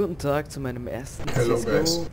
Guten Tag zu meinem ersten Hello, guys. CSGO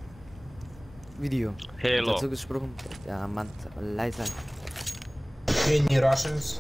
Video. Hello. Dazu gesprochen. Ja, Mann, leiser. Any Russians?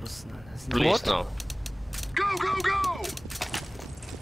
Russen, Please no.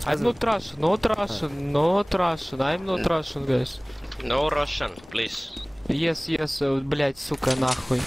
I'm Also- not Russian, not Russian, not Russian, I'm not Russian, guys. No Russian, please. Yes, yes, э, блять, сука, нахуй.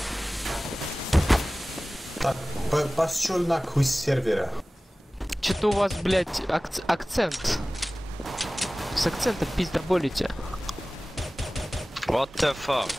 Так, по- пошел нахуй с сервера. Что-то у вас, блять, акц- акцент. С акцентом пиздоболите. What the fuck?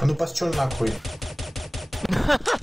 А ну пошел нахуй.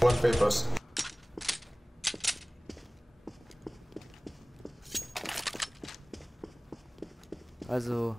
One papers. Also,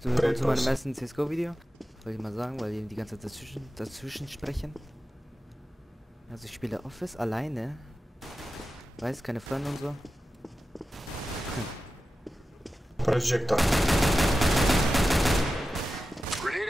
zu, Papers. zu meinem ersten CSGO-Video. Wollte ich mal sagen, weil die die ganze Zeit dazwischen, dazwischen sprechen. Also ich spiele Office alleine. Weiß, keine Freunde und so.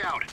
Out.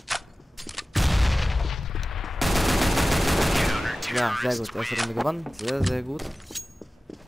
Ja, sehr gut. Erste Runde gewonnen. Sehr, sehr gut.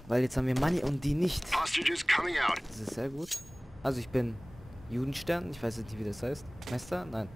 Weil jetzt haben wir Money und die nicht. Hostages coming out. Das ist sehr gut. Also ich bin Judenstern. Ich weiß jetzt nicht, wie das heißt. Meister? Nein.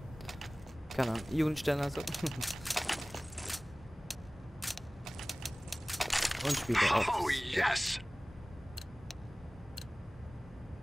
Keine Ahnung. Judenstern also. und spiele auch. Oh, yes.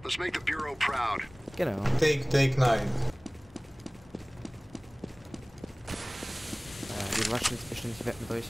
Let's make the Bureau proud. Genau. Take, take nine. Ja, wir waschen jetzt bestimmt nicht weg mit euch.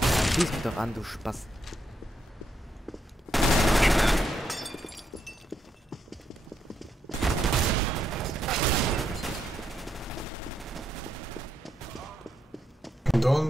Ja, schieß mich doch an, du Spaß.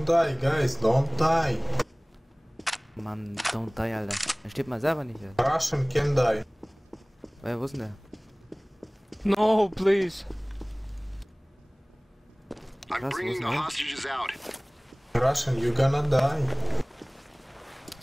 die, guys, don't die. Mann, don't die, Alter. Er steht mal selber nicht hier. Russian can die. Wer, wo ist denn der? No, please. I'm Was, bringing the was, man? hostages out. Russian, you gonna die.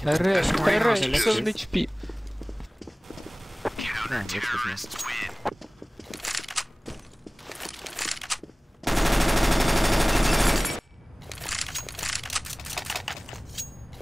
РР, РР, 7 HP. Ja, jetzt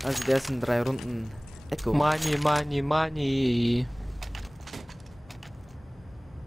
Also der ist in drei Runden Echo. Money, money, money.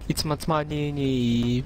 It's much money.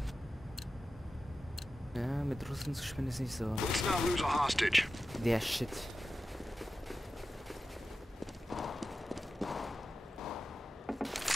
Ja, mit Russen zu spielen ist nicht so. Let's not lose a hostage. Der Shit.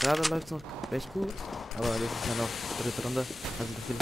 Gerade läuft es noch recht gut, aber das ist ja noch dritte Runde, also da viel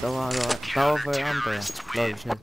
Dauer, Dauer, Dauer für euer Abenteuer. Glaube ich schnell.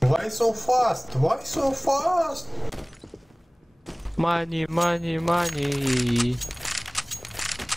Why so fast? Why so fast? Money, money, money.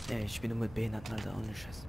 Ey, ich spiele nur mit Behinderten, Alter, ohne Scheiß.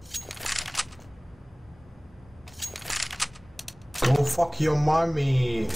Go fuck your mommy.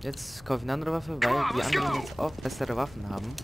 Jetzt kaufe ich eine andere Waffe, weil die anderen jetzt auch bessere Waffen haben.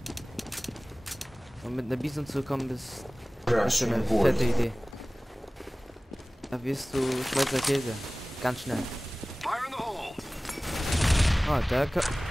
Und mit einer Bison zu kommen, ist Das ist schon Russian eine fette Idee. Da wirst du Schweizer Käse. Ganz schnell. Fire in the hole. Ah, der,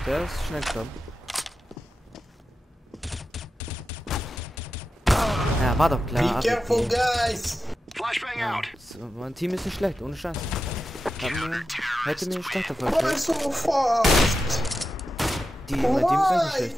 der ist schnell gestorben. Ja, war doch klar. Be careful, guys. Flashbang Ja, out. so, mein Team ist nicht schlecht, ohne Scheiß. Mir, hätte mir vorgestellt. so fast? Die, mein Team ist nicht schlecht.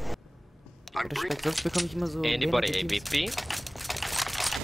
Respekt, sonst bekomme ich immer so. Anybody. ABP?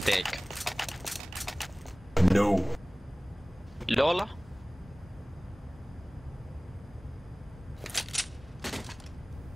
Take. No. Lola?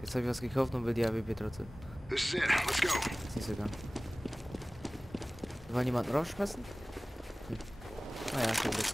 Jetzt habe ich was gekauft und will die AWP trotzdem. This is it. Let's go. Ist nicht so geil. Wir wollen jemanden rausschmeißen? Hm. Naja, schon Glück.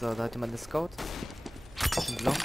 So, da hat jemand eine Scout. Und long.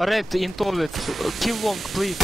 Red in toilet. Kill long, please.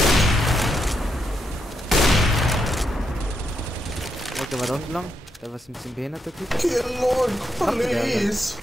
Okay, war da unten long. Da war ein bisschen behinderter Typ. Kill Lord, please.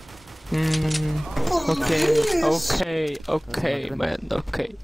Mm, okay, okay, okay, man, okay.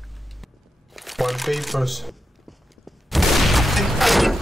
One papers.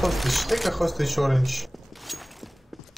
Hostage, take a hostage orange.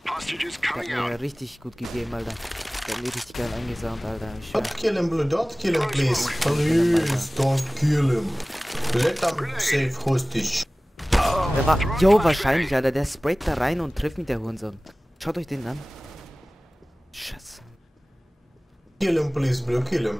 Hostages coming mir out. richtig gut gegeben, Alter. Der hat mich richtig geil eingesaugt, Alter. Ich. Don't kill him, Blue. Don't kill him, please. Please, don't kill him. Let them save hostage. Der war. Jo, wahrscheinlich, Alter. Der sprayt da rein und trifft mich der Hurensohn. Schaut euch den an. Scheiße. Kill him, please, Blue. Kill him.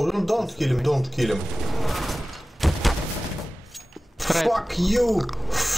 Oh, don't, don't kill him. Don't kill him. Fred, Fuck you.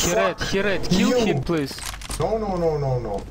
he red, he red. Kill you. him, please. No, no, no, no, no.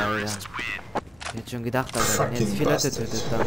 Alter. Ich hätte schon gedacht, Alter. Wenn er jetzt vier Leute tötet, dann.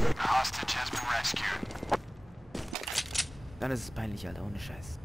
Dann ist es peinlich, Alter. Ohne Scheiß.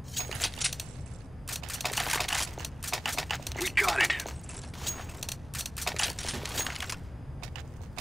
We got it.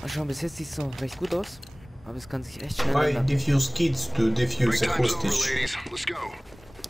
Mal schauen, bis jetzt sieht es noch recht gut aus. Aber es kann sich echt schnell ändern. defuse kids to defuse Break a hostage.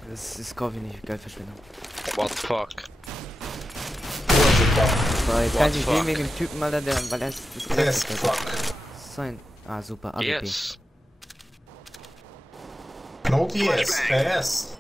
Das ist ich nicht. Geldverschwendung. What the fuck? What the fuck? So, jetzt What kann ich nicht wegen dem Typen, Alter, der, weil er ist das Yes, Geld fuck. So ein. Ah, super. AWP. Yes. Not yes, yes.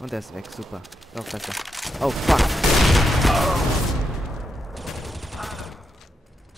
Und er ist weg. Super. Noch besser. Oh, fuck.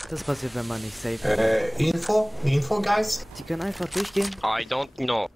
Das passiert, wenn man nicht safe ist. Uh, info, info, guys. Die können einfach durchgehen. I don't know.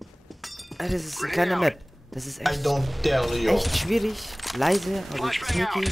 Alter, das ist eine kleine Map. Das ist I echt, don't tell you. echt schwierig, leise, aber sneaky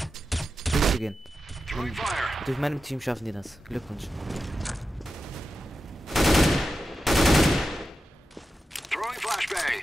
durchzugehen. Fire. Durch meinem Team schaffen die das. Glückwunsch. Throwing flashbang.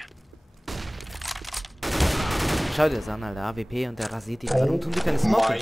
Schau dir das an, Alter. AWP und der rasiert die. Oh Warum tun die keine Smoke? my.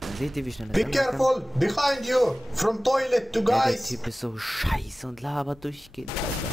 Dann seht ihr, wie schnell Be ändern kann. careful! Behind you! From toilet to Ja, der guys! Typ ist so scheiße und labert durchgehend, Alter.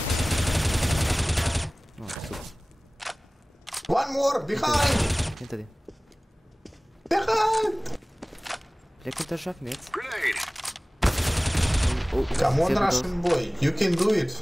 Oh, super. One more! Behind! Hinter dir. Behind! Vielleicht könnte er schaffen jetzt. Grenade. Oh, Come on. Russian boy. You can do it.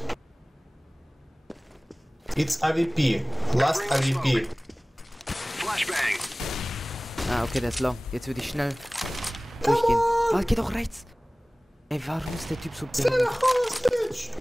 It's AVP. Last AVP. Flashbang. Ah, okay, der ist long. Jetzt würde ich schnell durchgehen. Ah, geht auch rechts. Ey, warum ist der Typ so hostage!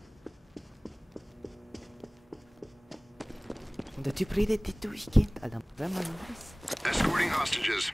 Und der Typ redet die durchgehend, Alter. Wenn man weiß. Escorting hostages.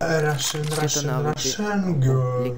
Russian, Russian, AVP. Russian girl.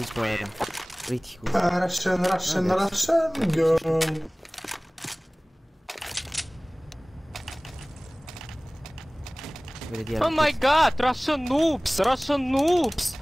Alter. Richtig gut. A Russian, Russian, Ja, Russian girl. Oh my god, Russian noobs, Russian noobs.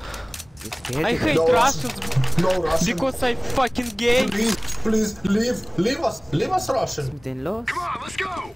I hate No Russians No Russian. because I fucking gay. Please, please, leave, leave us, leave us Russian. Come on, let's go.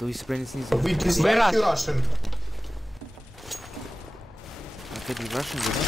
Durchsprayen ist nicht so. We dislike you Russian. Okay, die rushen wieder.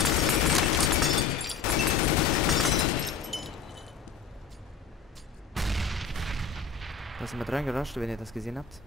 Da sind wir dran gerusht, wenn ihr das gesehen habt.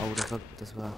Oh, das war, das war.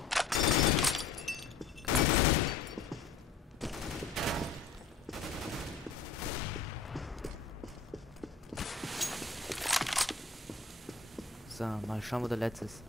So, mal schauen, wo der letzte ist.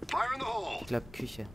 Ich glaube Küche.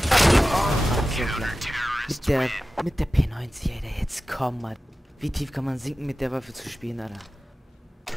Ach, so klar. Mit der, mit der P90, Alter, jetzt komm mal. Wie tief kann man sinken mit der Waffe zu spielen, Alter?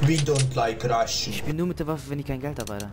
We don't like Russian. Ich spiele nur mit der Waffe, wenn ich kein Geld habe, Alter.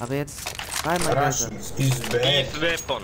Aber jetzt habe. Russians is bad. Weapon.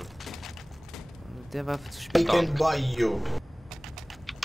Mit der Waffe zu We spielen. can buy you.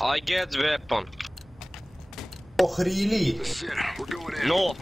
I get weapon. Oh, really? No.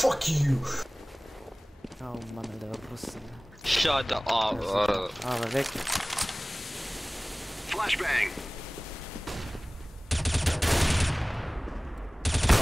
Fuck you. Oh Mann, Alter, Russen. Shut up. Uh, Aber weg. Flashbang.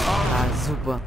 Ah, super.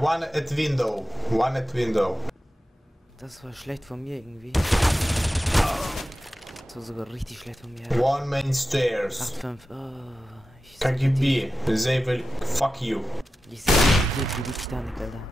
One at window. One at window. Das war schlecht von mir irgendwie. Das war sogar richtig schlecht von mir. One main stairs. 8-5. Oh, KGB. They will fuck you. Ich sehe die Titanic, Alter.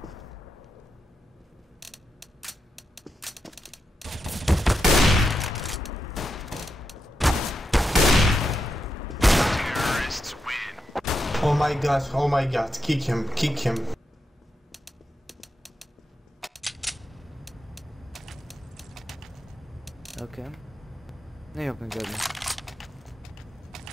Oh my god, oh my god, kick him, kick him.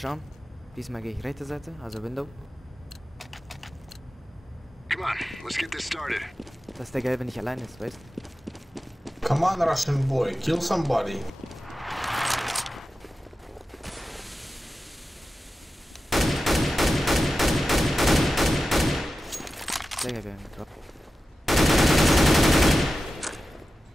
Schauen. Diesmal gehe ich rechte Seite, also Window. Come on, let's get this started. Dass der Gelbe nicht allein ist, weißt Come on, Russian boy, kill somebody. Sehr geil, Drop.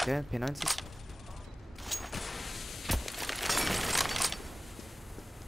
Okay, P90.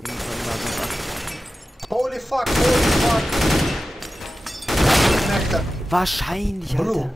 Irgendwo immer so was. Holy fuck, holy fuck. Wahrscheinlich. Alter.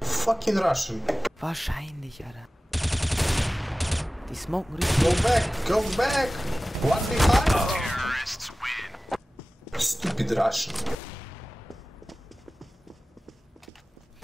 Fucking Russian. Wahrscheinlich, Alter. Die smoken richtig. Go back, go back. One behind. Stupid Russian.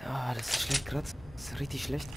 Ah, das ist schlecht gerade. Das ist richtig schlecht.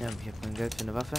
Ja, ich habe kein Geld für eine Waffe.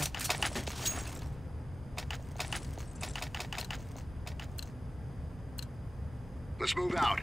Let's move out.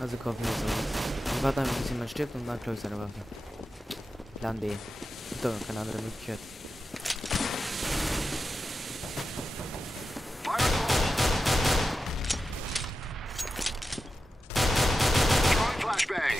Also kaufen wir sowas. Ich warte einfach, bis jemand stirbt und dann klaue ich seine Waffe. Plan B. Gibt doch keine andere Möglichkeit. Fire in the hole. Throwing flashbang.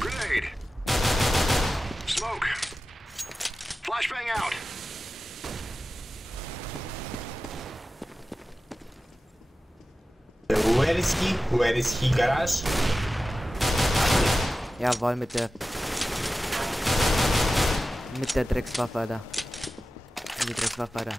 Grenade. Smoke. Flashbang out. Where is he? Where is he, garage? Jawohl, mit der... Mit der Dreckswaffe, Alter. Mit der Dreckswaffe, Alter.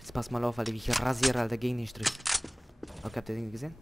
Jetzt pass mal auf, Alter, wie ich rasiere, Alter, gegen den Strich. Okay, habt ihr den gesehen?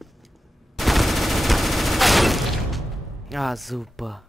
Ja, super.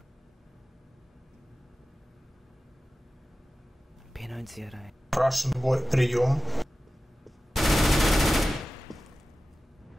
P90 rein. Russian boy, прием.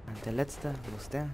Und der letzte, wo ist der?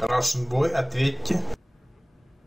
Russian boy, ответьте.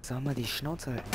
Sag mal die Schnauze halten.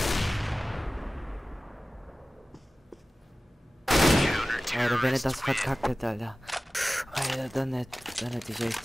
Oh, Alter, wenn er das verkackt hätte, Alter. Alter, dann hätte, dann hätte ich echt.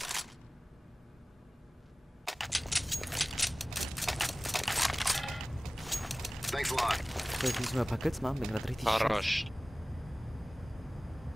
So, jetzt müssen wir ein paar Kills machen, bin gerade richtig Rush.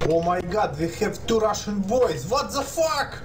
Oh my god, we have two Russian boys, what the fuck?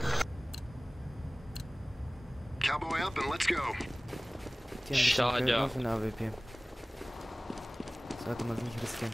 Cowboy up and let's go. Die haben Schade. Ja. Auf eine AWP. Sollte man nicht riskieren.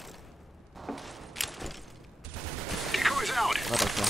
Warte, okay.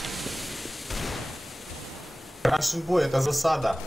Naszym buje, to Sada.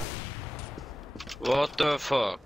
What the fuck?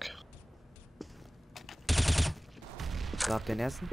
Gab den ersten?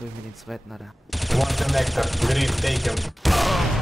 Hol ich mir den zweiten, Alter.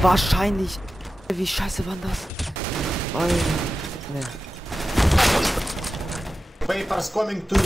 Wahrscheinlich. Wie scheiße war das? Alter. Ne. Papers coming to you.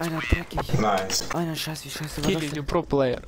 Einer dreckig. Nice. Einer Scheiß, wie scheiße war das Killing denn? you pro player.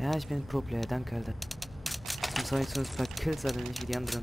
Ja, ich bin Pro-Player, danke, Alter. Jetzt muss auch nicht so ein paar Kills, Alter, nicht wie die anderen.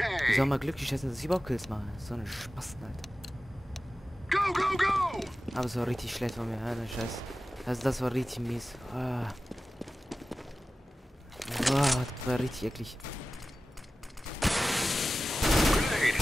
Okay, Ich okay. soll mal glücklich schätzen, dass ich überhaupt Kills mache. So eine Spasten, Alter. Go, go, go. Aber es war richtig schlecht von mir, Alter, Scheiß. Also das war richtig mies. Ah. Boah, das war richtig eklig. Grenade.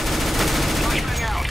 Flashbang out.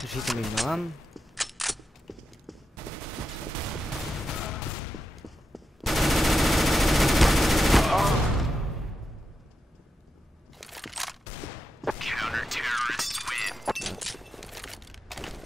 Da schießt er mich noch an.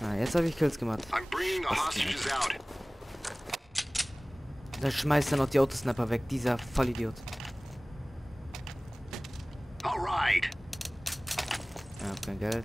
Ah, jetzt habe ich Kills gemacht. Da schmeißt er noch die Autosnapper weg, dieser Vollidiot. All right. Ja, kein Geld.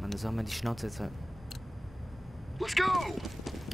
Mann, soll man die Schnauze jetzt halten. Let's go.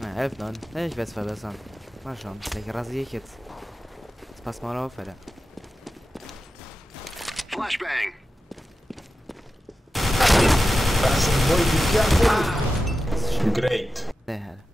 Na, 11, 9. Ich werde es verbessern. Mal schauen. Vielleicht rasiere ich jetzt. Jetzt pass mal auf, Alter. Flashbang. Russian boy, be careful. Great. Nee, Alter.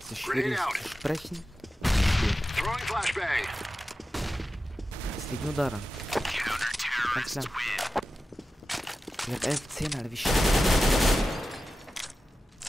Es ist schwierig zu sprechen. Es liegt nur daran. Ganz klar. Ich hab 11, 10, Alter, wie scheiße.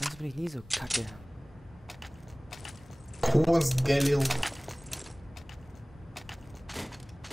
Sonst bin ich nie so kacke. Kunst, Galil.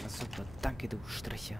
Na super, danke du Stricher.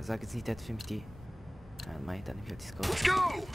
Sag jetzt nicht, der hat für mich die... Mei, dann will ich Score. Let's go.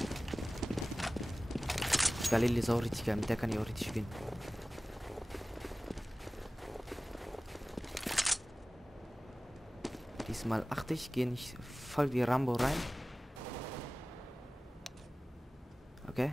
Galil ist auch richtig geil, mit der kann ich auch richtig spielen. Diesmal achte ich, gehe nicht voll wie Rambo rein. Okay,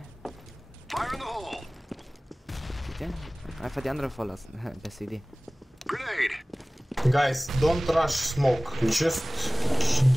Einfach die andere vorlassen. Beste Idee. Grenade. Guys, don't rush smoke. Just,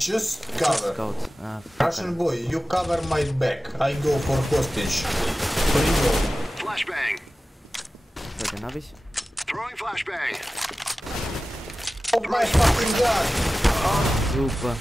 just cover. Scout. Ah, Russian boy, you cover my back. I go for hostage. Primo. Flashbang. So, den hab ich. Throwing flashbang. Oh my fucking god. Super.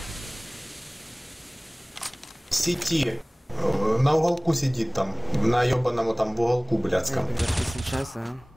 Сети. Э, На уголку сидит там. На ебаном там в уголку блядском. bin grad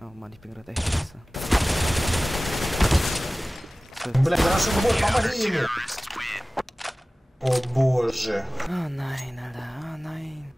Oh Mann, ich bin gerade echt scheiße. So, Блядь, Russian boy, помоги ему. О боже. Oh nein, Alter, oh nein.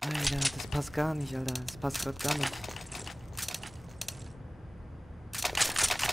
Alter, das passt gar nicht, Alter. Das passt gerade gar nicht.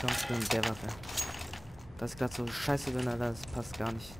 Kommst du mit der Waffe? Das ist gerade so scheiße drin, Alter. Das passt gar nicht.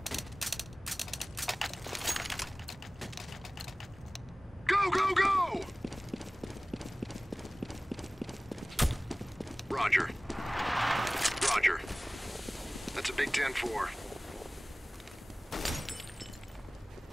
4.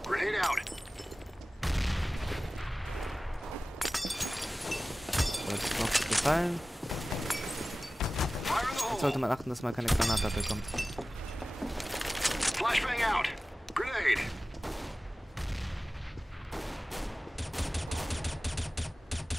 Grenade out. So, das ist gefallen. Jetzt sollte man achten, dass man keine Granate bekommt. Flashbang out. Grenade.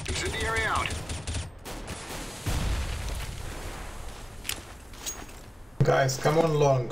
Incendiary out. Guys, come on long.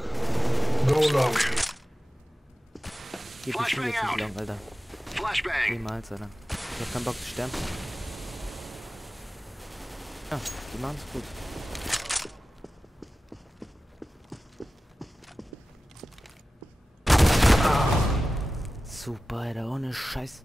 Go long. Gib die Schuhe jetzt nicht lang, Alter. Flashbang. Niemals, Alter. Ich hab keinen Bock zu sterben. Ja, die machen's gut. Super, Alter, ohne Scheiß.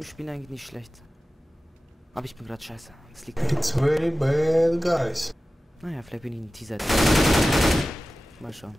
Typen spielen eigentlich nicht schlecht. Aber ich bin gerade scheiße. Das liegt. It's very bad, guys. Naja, vielleicht bin ich ein Teaser. Mal schauen.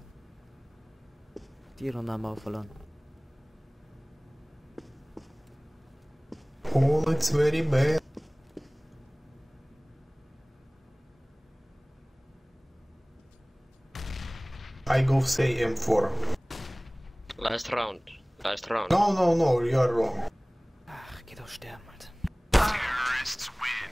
Die Runde haben wir auch verloren. Oh, it's very bad. I go say M4. Last round. Last round. No, no, no, you are wrong.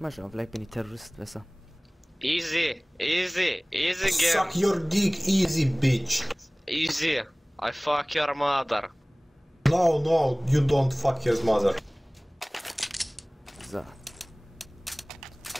Mal schauen, vielleicht bin ich Terrorist besser. Easy, easy, easy Suck your dick easy, bitch. Easy. I fuck your mother. No, no, you don't fuck your mother. So.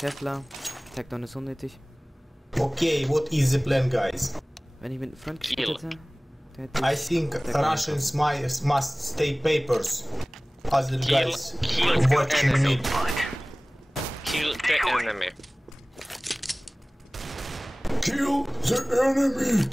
Kevlar. Takedown ist unnötig. Okay, what is the plan, guys? Wenn ich mit einem Freund Kill. gespielt hätte, I think Takedown Russians must stay papers. Other Kill, guys kill watching enemy. me. Kill the enemy. Kill the enemy!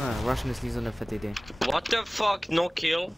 Ah, Russian ist nie so eine fette Idee. What the fuck? No kill?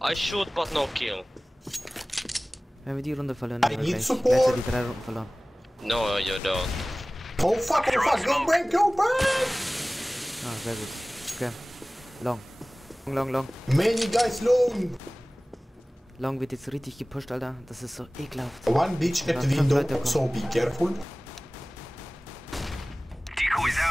I shoot but no kill. Wenn wir die Runde verlieren, I haben wir need gleich, support. gleichzeitig die drei Runden verloren. No, you don't. Oh fuck, oh fuck, go back, go back! Ah, sehr gut. Okay. Long. long, long. Many guys long. Long wird jetzt richtig gepusht, Alter. Das ist so ekelhaft. One bitch at window, Leute so be careful.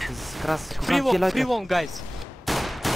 Das ist krass. Guck Free mal, vier one, free Leute. one, guys.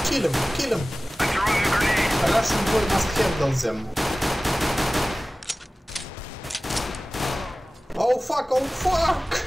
Kill him, kill him. I'm throwing a grenade. Russian boy must handle them. Oh fuck, oh fuck!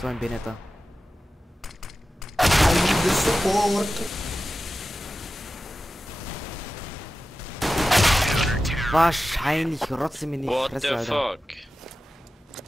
So ein Benetta. I need the support. Wahrscheinlich rotze mir in die What Fresse, the Alter. fuck?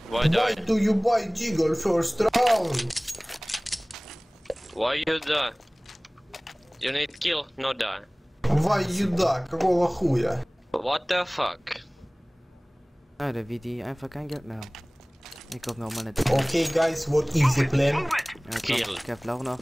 Why Why die? do you buy Deagle first round? Why you die? You need kill, no die. Why you да, какого хуя? What the fuck? Alter, wie die einfach kein Geld mehr haben. Ich kauf mir auch mal eine Okay guys, what is the plan? Move it. Ja, Kill. komm, Kev auch noch.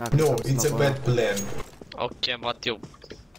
Ah, No, komm, it's a noch, bad plan. Okay, what you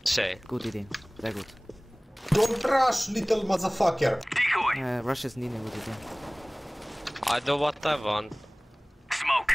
say? Gute Idee. Sehr gut. Don't rush, little motherfucker. Decoy. Äh, Rush ist nie eine gute Idee. I do what I want. Smoke.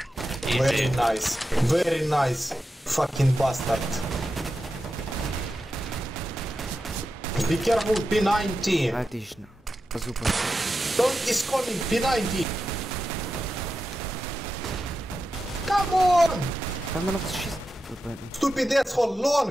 Very Easy. nice, very nice. Fucking bastard. Be careful, P90. Halt die Schna... War super. Don't is coming, P90. Come on! Kann man noch was schießen? Gut, da hinten. Stupid asshole, long!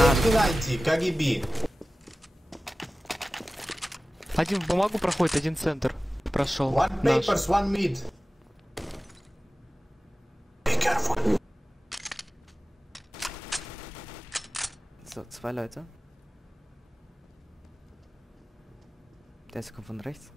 P90, KGB. Один в бумагу проходит, один центр. Прошел. One Наш. papers, one mid. Be careful. So, zwei Leute. Der erste kommt von rechts.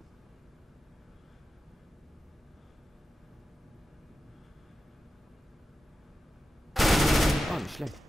Oh, nicht schlecht.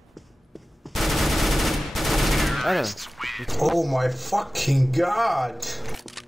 Alter, Oh my fucking god.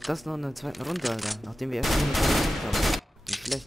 das noch in der zweiten Runde, Alter. Nachdem wir erst eine haben. Nicht schlecht.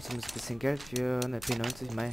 Ich muss ein bisschen Geld für eine P90, mei.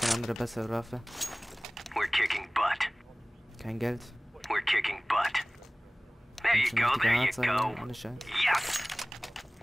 Keine andere bessere Waffe. We're kicking butt. Kein Geld. We're kicking butt. There you go, there you go. ohne Scheiß. Yes!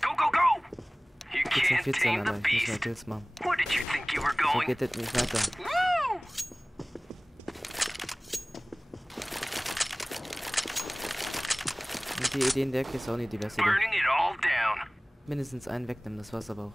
Go, go, go! You 14, can't 14, tame the beast. Kills machen. Where did you think you were going? das nicht weiter. Woo! Und die Idee in der Ecke ist auch nicht die beste. Mindestens einen wegnehmen, das war's aber auch.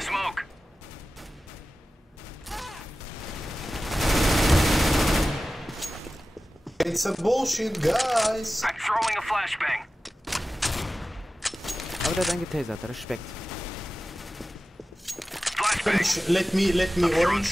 Smoke. It's a bullshit, guys. I'm throwing a flashbang. Aber der hat einen getasert, Respekt. Flashbang. Orange, Let me, let me Throwing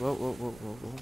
orange. smoke. Wow, wow, wow, wow, wow.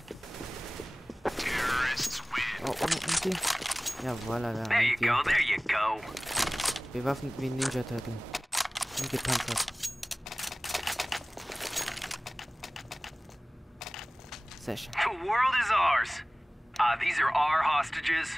Oh, oh, die? Ja, voilà, da. There you go, there you go. Bewaffnet wie ein Ninja Turtle. Und gepanzert. Sehr schön. The world is ours. Ah, these are our hostages.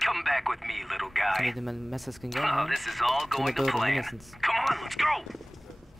Come back with me, little guy. ich dir mal ein Messerskin Oh, this is all going to plan. Come on, let's go.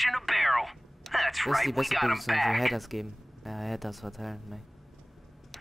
Das ist die right, we beste got him Position für back. Headers geben. Ja, Headers verteilen. Ne.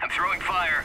I'm throwing fire.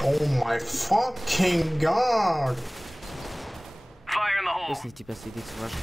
Oh my fucking god. Fire in the hole. Ist nicht die beste Idee zu waschen.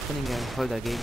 Ich bin gegangen voll dagegen.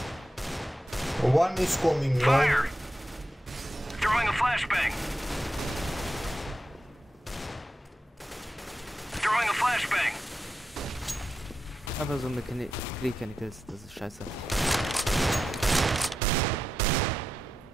One is coming now. Fire. Throwing a flashbang. Throwing a flashbang. Aber so Kills, das ist scheiße.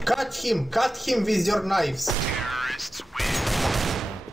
Cut him, cut him with your knives.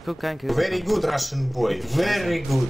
Guck, kein Kill. Very good, Russian boy. Very good.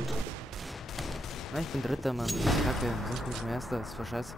Na, ich bin Dritter, Mann. Kacke, sonst bin ich mein Erster, das ist voll scheiße.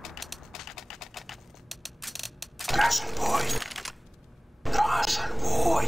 Russian boy. Russian boy.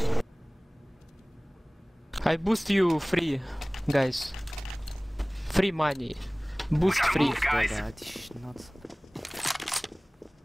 I boost you free, guys. Free money. Boost gotta free. move, guys. Alter, halt die Schnauze.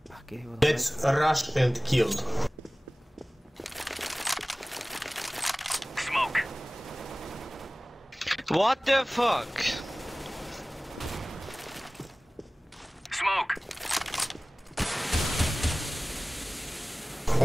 Ach, geh hier, wo du Let's rush and kill. Smoke. What the fuck? Smoke.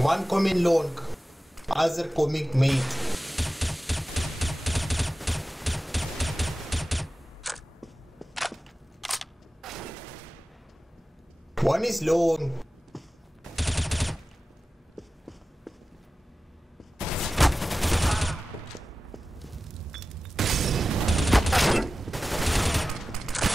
One coming long, other coming mid. One is long.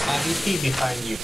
AVP behind you.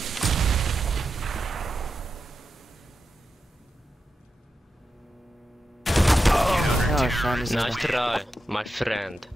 Ja, schade. Nice Schade, try, my friend.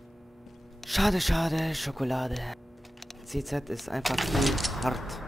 schade, schade Schokolade. CZ ist einfach zu hart.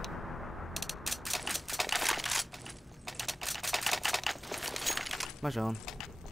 Mal schauen.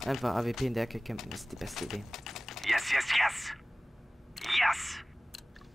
Einfach AWP in der Ecke campen ist die beste Idee. Yes, yes, yes. Yes.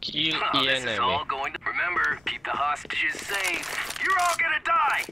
Kill Oh, the this is enemy. all going to remember. Keep the hostages safe. You're all gonna die.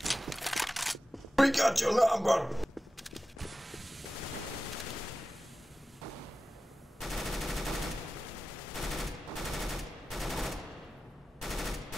We got your number.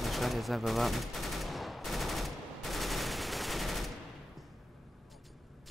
Wahrscheinlich jetzt einfach warten.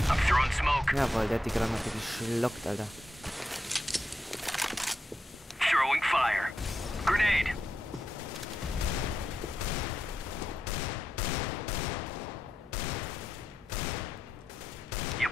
I'm throwing smoke. Jawohl, der hat die Granate geschluckt, Alter. Throwing fire. Grenade. Yep.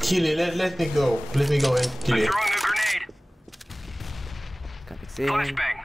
Kill it, let, let me go. Let me go and kill I'm it. throwing a grenade. Kann ich sehen. Flashbang.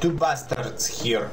Two bastards here.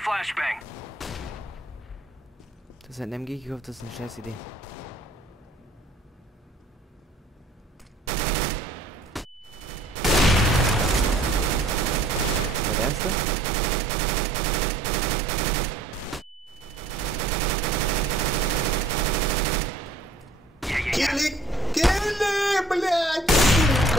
Flashbang. Das hat ein MG gekauft, das ist eine scheiß Idee.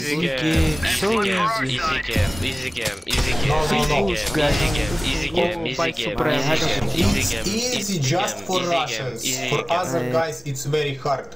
Easy easy game, game. so Easy Easy easy. game, easy game, easy game, easy game, easy game, easy game, easy fight game, Supreme. easy game, easy It's game, easy easy just game, for easy game, Russians. easy For game. other guys, it's very hard.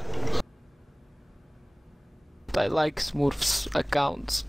I like Smurfs accounts.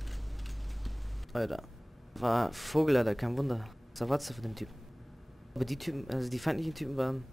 Alter. War Vogel, Alter, kein Wunder. Was erwartest du von dem Typen? Aber die Typen, also die feindlichen Typen waren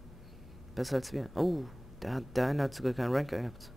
besser als wir. Oh, der hat, der eine hat sogar keinen Rank gehabt.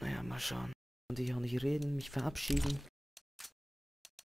Naja, mal schauen. Konnte ich auch nicht reden, mich verabschieden.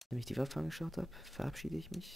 Wenn ich die Waffe angeschaut habe, verabschiede ich mich.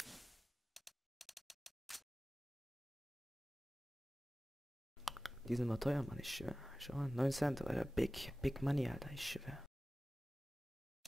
Die sind mal teuer, Mann, ich schwör. Schau mal, 9 Cent, Alter, big, big money, Alter, ich schwör.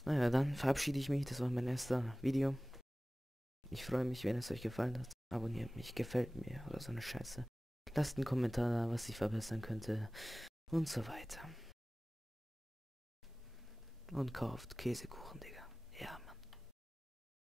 Naja, dann verabschiede ich mich. Das war mein erster Video. Ich freue mich, wenn es euch gefallen hat. Abonniert mich, gefällt mir oder so eine Scheiße. Lasst einen Kommentar da, was ich verbessern könnte. Und so weiter. Und kauft Käsekuchen, Digga.